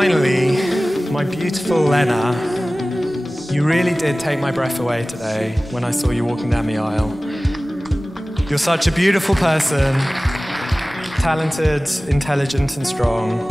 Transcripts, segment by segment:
finally, my beautiful Lena, you really did take my breath away today when I saw you walking down the aisle. You're such a beautiful person, talented, intelligent, and strong.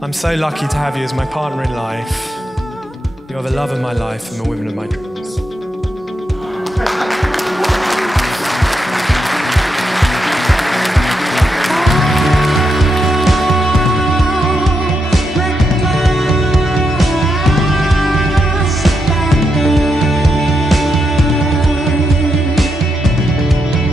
I'm so lucky to have you as my partner in life. You're the love of my life and the woman of my dreams.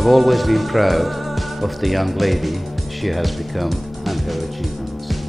Surrender. I have always been proud of the young lady she has become and her achievements.